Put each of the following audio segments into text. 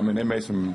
I mean, they made some.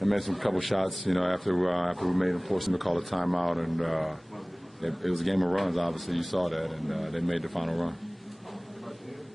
They made some couple shots, you know, after uh, after we made them force them to call a timeout, and uh, it, it was a game of runs. Obviously, you saw that, and uh, they made the final run.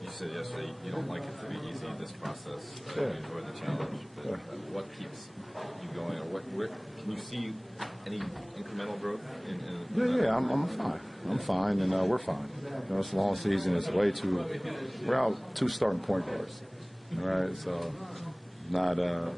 You said yesterday you don't like it to be easy this process. Uh, Yeah. You enjoy the challenge. But Yeah. What keeps you going, or what? Where, can you see any incremental growth? In, in Yeah, yeah, I'm, I'm fine. I'm fine, and uh, we're fine. You know, it's a long season. It's way too. We're out two starting point guards. Right, so not uh,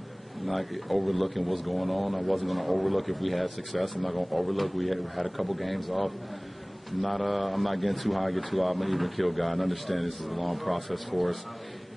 not overlooking what's going on. I wasn't going to overlook if we had success. I'm not going to overlook we had, had a couple games off. I'm not uh, I'm not getting too high, get too low. I'm an even kill guy, and understand this is a long process for us.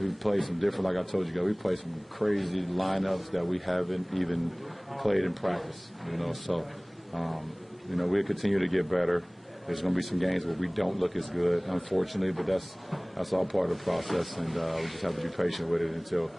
We played some different, like I told you, guys. We played some crazy lineups that we haven't even played in practice. You know, so um, you know we'll continue to get better. There's going to be some games where we don't look as good, unfortunately, but that's that's all part of the process, and uh, we just have to be patient with it until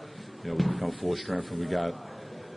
you know we become full strength and we got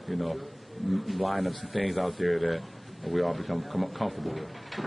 you know lineups and things out there that we all become com- comfortable with.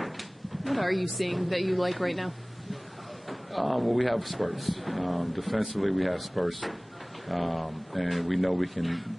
What are you seeing that you like right now? Um, well, we have spurts. Um, defensively, we have spurts, um, and we know we can.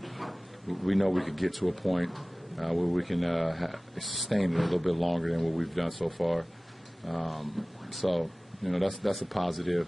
We know we could get to a point uh, where we can uh, ha- sustain it a little bit longer than what we've done so far. Um, so, you know, that's that's a positive.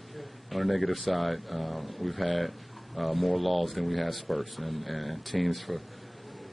On the negative side, um, we've had uh, more laws than we had spurts, and, and teams for.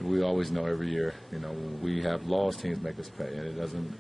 We always know every year, you know, we have laws, teams make us pay, and it doesn't.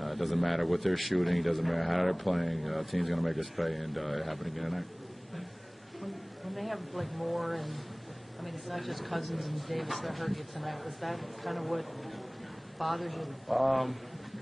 Uh, doesn't matter what they're shooting. It doesn't matter how they're playing. Uh, team's going to make us pay, and uh, it happened again tonight. When, when they have like Moore and I mean, it's not just Cousins and Davis that hurt you tonight. Was that kind of what bothers you?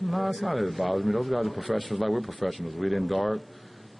No, it's not that it bothers me. Those guys are professionals. Like we're professionals. We didn't guard,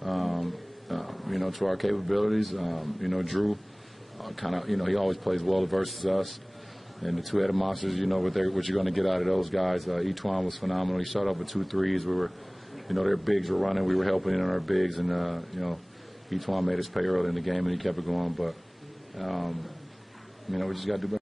um, uh, you know, to our capabilities. Um, you know, Jrue, uh, kind of, you know, he always plays well versus us. And the two-headed monsters, you know what what you're going to get out of those guys. Uh, E'Twaun was phenomenal. He started off with two threes. We were, you know, their bigs were running. We were helping in on our bigs, and uh, you know, E'Twaun made us pay early in the game, and he kept it going. But, um, you know, we just got to do better.